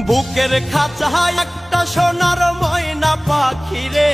বুকের খাঁচায় একটা সোনার ময়না পাখি রে।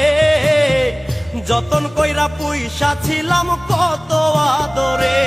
যতন কইরা পয়সা ছিলাম কত আদরে।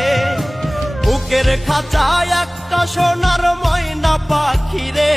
বুকের খাঁচায় একটা সোনার ময়না পাখি রে।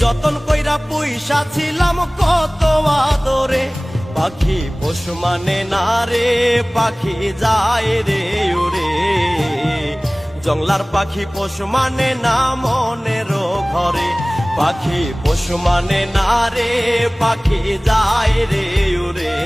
যতন কইরা পয়সা ছিলাম কত আদরে। পাখি পশু মানে না রে, পাখি যায় রে উরে জংলার পাখি পশু মানে না মনের ঘরে, পাখি পশু মানে না রে, পাখি যায় রে উরে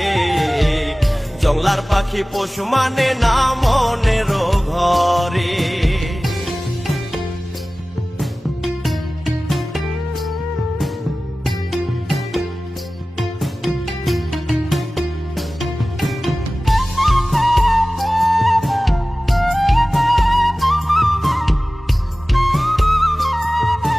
জংলার পাখি পশু মানে না মনের ঘরে।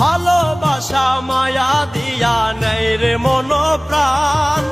ভালোবাসা মায়া দিয়া নেই রে মন প্রাণ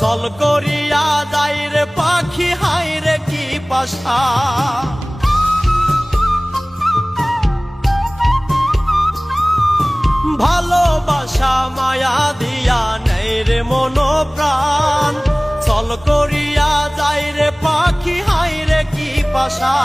চল করিয়া যাই রে পাখি, হাই রে কি পাশা। ভালোবাসা মায়া দিয়া নেই রে মন প্রাণ চল করিয়া যাই রে পাখি, হাই রে কি পাশা।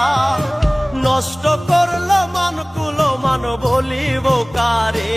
নষ্ট করল মান বলিব কারে?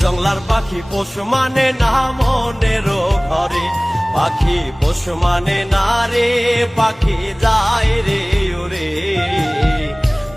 জংলার পাখি পশু মানে না মনের ঘরে। পাখি পশু মানে না রে, পাখি যায় রে ওরে।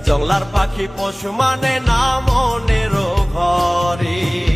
জংলার পাখি পশু মানে না মনের ঘরে।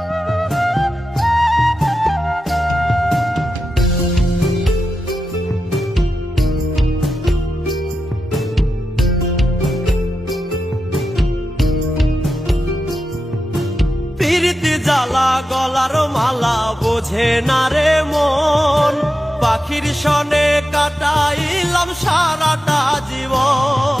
প্রীতি জ্বালা গলার মালা বোঝে না রে মন। পাখির সনে কাটাইলাম সারাটা জীবন।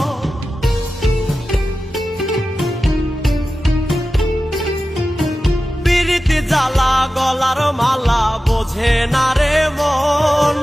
প্রীতি জ্বালা গলার মালা বোঝে না রে মন।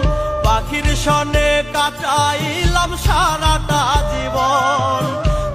পাখির সনে কাটাইলাম সারাটা জীবন।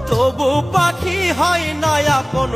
তবু পাখি হয় না আপন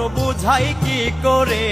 বুঝাই কি করে?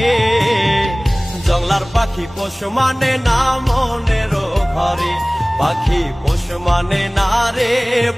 জংলার পাখি পশু মানে না মনের ঘরে। পাখি পশু মানে না রে,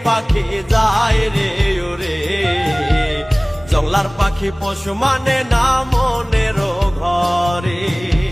পাখি যায় রে ওরে। জংলার পাখি পশু মানে না মনের ঘরে।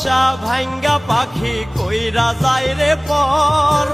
আশা ভাঙ্গা পাখি কইরা যায় রে পর।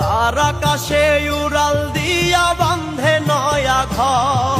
তার আকাশে উড়াল দিয়া বান্ধে নয়া ঘর।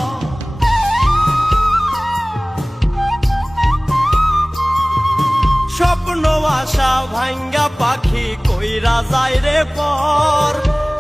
স্বপ্ন আশা ভাঙ্গা পাখি কইরা যায় রে পর।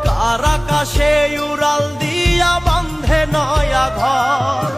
কার আকাশে উড়াল দিয়া বান্ধে নয়া ঘর।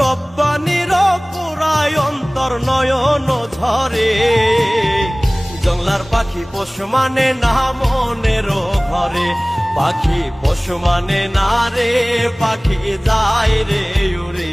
রব্বানির পুরায় অন্তর নয়ন ঝরে। জংলার পাখি পশু মানে না মনের ঘরে। পাখি পশু মানে না রে, পাখি যায় রে উড়ে।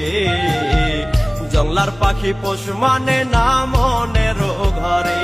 জংলার পাখি পশু মানে না মনের ঘরে।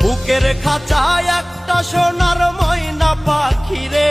বুকের খাঁচায় একটা সোনার ময়না পাখি রে।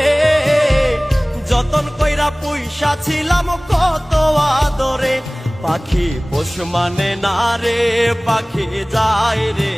যতন কইরা পয়সা ছিলাম কত আদরে। পাখি পশু মানে না রে, পাখি যায় রে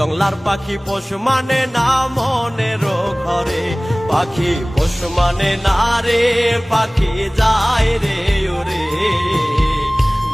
জংলার পাখি পশু মানে না মনের ঘরে। পাখি পশু মানে না রে, পাখি যায় রে ওরে।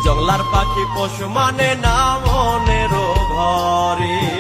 জংলার পাখি পশু মানে না মনের ঘরে।